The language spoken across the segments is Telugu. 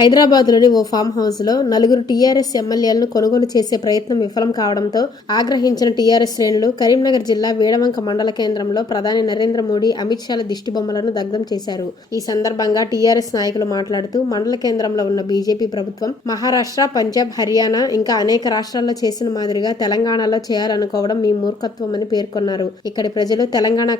హైదరాబాద్లోని ఓ ఫామ్ హౌస్లో నలుగురు టీఆర్ఎస్ ఎమ్మెల్యేలను కొనుగోలు చేసే ప్రయత్నం విఫలం కావడంతో ఆగ్రహించిన టీఆర్ఎస్ శ్రేణులు కరీంనగర్ జిల్లా వేడవంక మండల కేంద్రంలో ప్రధాని నరేంద్ర మోడీ అమిత్ షాల దిష్టిబొమ్మలను దగ్ధం చేశారు. ఈ సందర్భంగా టీఆర్ఎస్ నాయకులు మాట్లాడుతూ మండల కేంద్రంలో ఉన్న బీజేపీ ప్రభుత్వం మహారాష్ట్ర పంజాబ్ హర్యానా ఇంకా అనేక రాష్ట్రాల్లో చేసిన మాదిరిగా తెలంగాణలో చేయాలనుకోవడం మీ మూర్ఖత్వమని పేర్కొన్నారు. ఇక్కడి ప్రజలు తెలంగాణ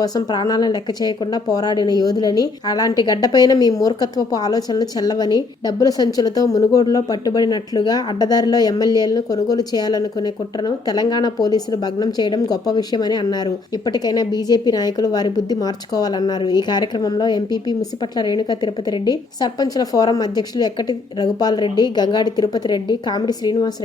కోసం ప్రాణాలను లెక్క చేయకుండా పోరాడిన యోధులని అలాంటి గడ్డపైన మీ మూర్ఖత్వపు ఆలోచనలు చెల్లవని డబ్బు డబ్బుల సంచులతో మునుగోడులో పట్టుబడినట్లుగా అడ్డదారిలో ఎమ్మెల్యేలను కొనుగోలు చేయాలనుకునే కుట్రను తెలంగాణ పోలీసులు భగ్నం చేయడం గొప్ప విషయమని అన్నారు. ఇప్పటికైనా బీజేపీ నాయకులు వారి బుద్ధి మార్చుకోవాలన్నారు. ఈ కార్యక్రమంలో ఎంపీపీ ముసిపట్ల రేణుక తిరుపతి రెడ్డి సర్పంచుల ఫోరం అధ్యక్షులు ఎక్కటి రఘుపాల్ రెడ్డి గంగాడి తిరుపతి రెడ్డి కామిడి శ్రీనివాస్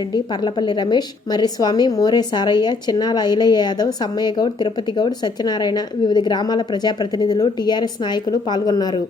రెడ్డి పర్లపల్లి రమేష్ మర్రిస్వామి మోరే సారయ్య చిన్నాల ఐలయ్య యాదవ్ సమ్మయ్య గౌడ్ తిరుపతి గౌడ్ సత్యనారాయణ వివిధ గ్రామాల ప్రజాప్రతినిధులు టీఆర్ఎస్ నాయకులు పాల్గొన్నారు.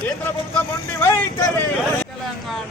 కేంద్ర ప్రభుత్వం ఉండి వైఖరి తెలంగాణ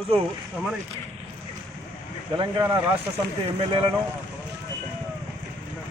రోజు మన తెలంగాణ రాష్ట్ర సమితి ఎమ్మెల్యేలను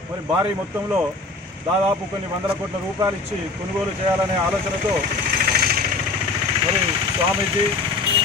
మరి భారీ మొత్తంలో దాదాపు కొన్ని వందల కోట్ల రూపాయలు ఇచ్చి కొనుగోలు చేయాలనే ఆలోచనతో మరి స్వామీజీ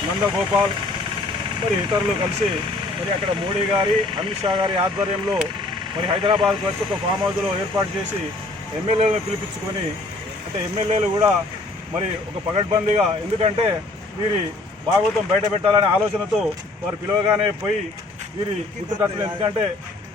నందగోపాల్ మరి ఇతరులు కలిసి మరి అక్కడ మోడీ గారి అమిత్ షా గారి ఆధ్వర్యంలో మరి హైదరాబాద్కు వచ్చి ఒక ఫామ్ హౌస్లో ఏర్పాటు చేసి ఎమ్మెల్యేలను పిలిపించుకొని అంటే ఎమ్మెల్యేలు కూడా మరి ఒక పగడ్బందీగా. ఎందుకంటే వీరి భాగవతం బయట పెట్టాలనే ఆలోచనతో వారు పిలవగానే పోయి వీరి గుర్తుటట్లు ఎందుకంటే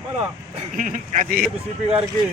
మన సిపి గారికి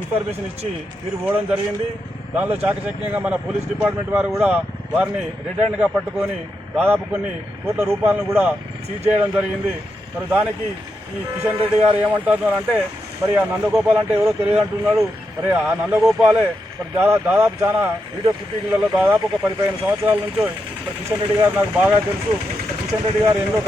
ఇన్ఫర్మేషన్ ఇచ్చి వీరు పోవడం జరిగింది. దానిలో చాకచక్యంగా మన పోలీస్ డిపార్ట్మెంట్ వారు కూడా వారిని రెడ్ హ్యాండ్గా పట్టుకొని దాదాపు కొన్ని కోట్ల రూపాయలను కూడా సీజ్ చేయడం జరిగింది. మరి దానికి ఈ కిషన్ రెడ్డి గారు ఏమంటారు అంటే మరి ఆ నందగోపాల్ అంటే ఎవరో తెలియదు అంటున్నాడు. మరి ఆ నందగోపాలే మరి దాదాపు దాదాపు చాలా వీడియో క్లిప్పింగ్లలో దాదాపు ఒక పది పదిహేను సంవత్సరాల నుంచి మరి కిషన్ రెడ్డి గారు నాకు బాగా తెలుసు. కిషన్ రెడ్డి గారు ఎన్నో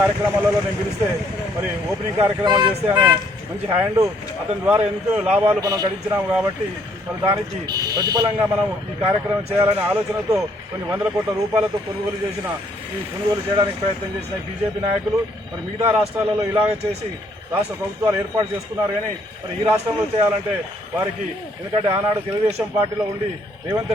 కార్యక్రమాలలో నేను పిలిస్తే మరి ఓపెనింగ్ కార్యక్రమాలు చేస్తే అనే మంచి హ్యాండ్ అతని ద్వారా ఎంతో లాభాలు మనం గడించినాము కాబట్టి మరి దానికి ప్రతిఫలంగా మనం ఈ కార్యక్రమం చేయాలనే ఆలోచనతో కొన్ని వందల కోట్ల రూపాయలతో కొనుగోలు చేసిన ఈ కొనుగోలు చేయడానికి ప్రయత్నం చేసిన బీజేపీ నాయకులు మరి మిగతా రాష్ట్రాలలో ఇలాగ చేసి రాష్ట్ర ప్రభుత్వాలు ఏర్పాటు చేసుకున్నారు కానీ మరి ఈ రాష్ట్రంలో చేయాలంటే వారికి ఎందుకంటే ఆనాడు తెలుగుదేశం పార్టీలో ఉండి రేవంత్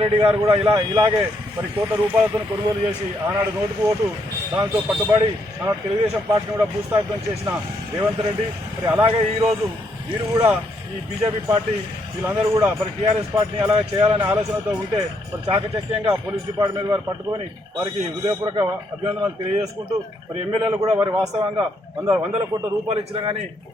రెడ్డి గారు కూడా ఇలా ఇలాగే మరి కోట్ల రూపాయలతో కొనుగోలు చేసి ఆనాడు నోటుకు ఓటు దాంతో పట్టుబడి ఆనాడు తెలుగుదేశం పార్టీని కూడా భూస్థాపితం చేసిన రేవంత్ రెడ్డి. మరి అలాగే ఈరోజు వీరు కూడా ఈ బీజేపీ పార్టీ వీళ్ళందరూ కూడా మరి టీఆర్ఎస్ పార్టీని అలాగే చేయాలనే ఆలోచనతో ఉంటే మరి చాకచక్యంగా పోలీస్ డిపార్ట్మెంట్ వారు పట్టుకొని వారికి హృదయపూర్వక అభినందనలు తెలియజేసుకుంటూ మరి ఎమ్మెల్యేలు కూడా వారి వాస్తవంగా వంద వందల కోట్ల రూపాయలు ఇచ్చినా కానీ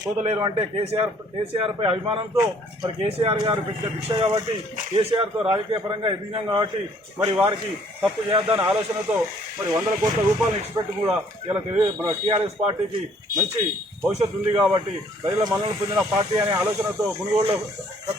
చూడలేరు అంటే కేసీఆర్ కేసీఆర్పై అభిమానంతో మరి కేసీఆర్ గారు పెట్టిన భిక్ష కాబట్టి కేసీఆర్తో రాజకీయ పరంగా ఎదిగినాం కాబట్టి మరి వారికి తప్పు చేద్దాని ఆలోచనతో మరి వందల కోట్ల రూపాయలు ఇచ్చిపెట్టి కూడా ఇలా తెలియ మన టీఆర్ఎస్ పార్టీకి మంచి భవిష్యత్తు ఉంది కాబట్టి ప్రజల మన్నలు పొందిన పార్టీ అనే ఆలోచనతో మునుగోడులో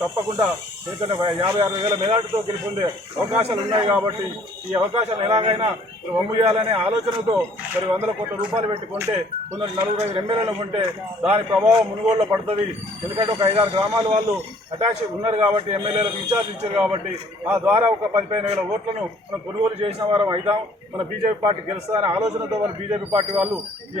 తప్పకుండా ఎందుకంటే యాభై అరవై వేల మెజార్టీతో గెలుపొందే అవకాశాలు ఉన్నాయి కాబట్టి ఈ అవకాశాలు ఎలాగైనా మీరు వమ్ము చేయాలనే ఆలోచనతో మరి వందల కోట్ల రూపాయలు పెట్టుకుంటే కొందరు నలుగురు ఐదు ఎమ్మెల్యేలు ఉంటే దాని ప్రభావం మునుగోడులో పడుతుంది. ఎందుకంటే ఒక ఐదారు గ్రామాల వాళ్ళు అటాచ్ ఉన్నారు కాబట్టి ఎమ్మెల్యేలకు ఇన్ఛార్జ్ ఇచ్చారు కాబట్టి ఆ ద్వారా ఒక పదిహేను వేల ఓట్లను మనం కొనుగోలు చేసిన వారం అయిదాం. మన బీజేపీ పార్టీ గెలుస్తుందనే ఆలోచనతో వాళ్ళు బీజేపీ పార్టీ వాళ్ళు ఈ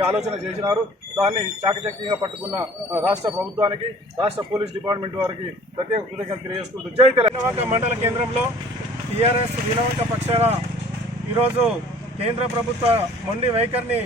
ఆలోచన చేసినారు. దాన్ని చాకచక్యంగా పట్టుకున్న రాష్ట్ర ప్రభుత్వానికి రాష్ట్ర పోలీస్ డిపార్ట్మెంట్ వారికి ప్రత్యేక కృతజ్ఞతలు తెలియజేసుకుంటూ జై తెలంగాణ. మండల కేంద్రంలో టీఆర్ఎస్ వినవంక పక్షాన ఈరోజు కేంద్ర ప్రభుత్వ మొండి వైఖరిని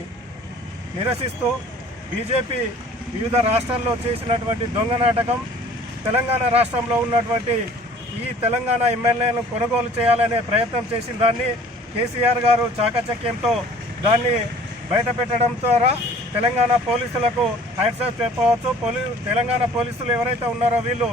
నిరసిస్తూ బీజేపీ వివిధ రాష్ట్రాల్లో చేసినటువంటి దొంగ నాటకం తెలంగాణ రాష్ట్రంలో ఉన్నటువంటి ఈ తెలంగాణ ఎమ్మెల్యేలను కొనుగోలు చేయాలనే ప్రయత్నం చేసిన దాన్ని కేసీఆర్ గారు చాకచక్యంతో దాన్ని బయట పెట్టడం ద్వారా తెలంగాణ పోలీసులకు హ్యాండ్సప్ చెప్పవచ్చు. పోలీ తెలంగాణ పోలీసులు ఎవరైతే ఉన్నారో వీళ్ళు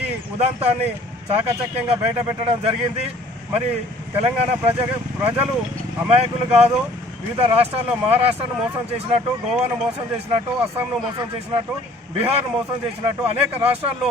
ఈ ఉదంతాన్ని చాకచక్యంగా బయటపెట్టడం జరిగింది. మరి తెలంగాణ ప్రజ ప్రజలు అమాయకులు కాదు. వివిధ రాష్ట్రాల్లో మహారాష్ట్రను మోసం చేసినట్టు గోవాను మోసం చేసినట్టు అస్సాంను మోసం చేసినట్టు బీహార్ను మోసం చేసినట్టు అనేక రాష్ట్రాల్లో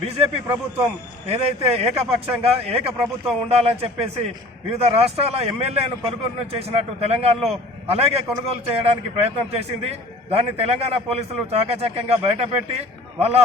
బీజేపీ ప్రభుత్వం ఏదైతే ఏకపక్షంగా ఏక ప్రభుత్వం ఉండాలని చెప్పేసి వివిధ రాష్ట్రాల ఎమ్మెల్యేను కొనుగోలు చేసినట్టు తెలంగాణలో అలాగే కొనుగోలు చేయడానికి ప్రయత్నం చేసింది. దాన్ని తెలంగాణ పోలీసులు చాకచక్యంగా బయటపెట్టి వాళ్ళ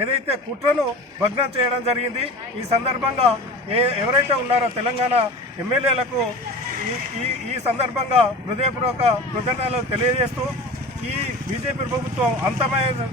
ఏదైతే కుట్రను భగ్నం చేయడం జరిగింది ఈ సందర్భంగా ఏ ఎవరైతే ఉన్నారో తెలంగాణ ఎమ్మెల్యేలకు ఈ ఈ ఈ సందర్భంగా హృదయపూర్వక కృతజ్ఞతలు తెలియజేస్తూ ఈ బీజేపీ ప్రభుత్వం అంతమైన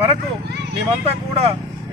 వరకు మేమంతా కూడా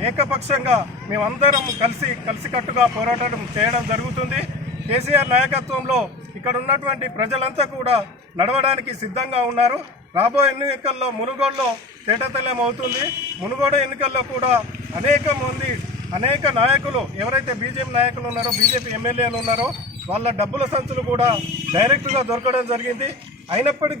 ఏకపక్షంగా మేమందరం కలిసి కలిసికట్టుగా పోరాటం చేయడం జరుగుతుంది. కేసీఆర్ నాయకత్వంలో ఇక్కడ ఉన్నటువంటి ప్రజలంతా కూడా నడవడానికి సిద్ధంగా ఉన్నారు. రాబోయే ఎన్నికల్లో మునుగోడులో తేటతెల్లం అవుతుంది. మునుగోడు ఎన్నికల్లో కూడా అనేక మంది అనేక నాయకులు ఎవరైతే బీజేపీ నాయకులు ఉన్నారో బీజేపీ ఎమ్మెల్యేలు ఉన్నారో వాళ్ళ డబ్బుల సంచులు కూడా డైరెక్ట్గా దొరకడం జరిగింది. అయినప్పటికీ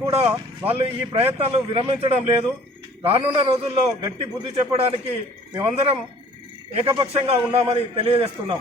కూడా వాళ్ళు ఈ ప్రయత్నాలు విరమించడం లేదు. రానున్న రోజుల్లో గట్టి బుద్ధి చెప్పడానికి మేమందరం ఏకపక్షంగా ఉన్నామని తెలియజేస్తున్నాం.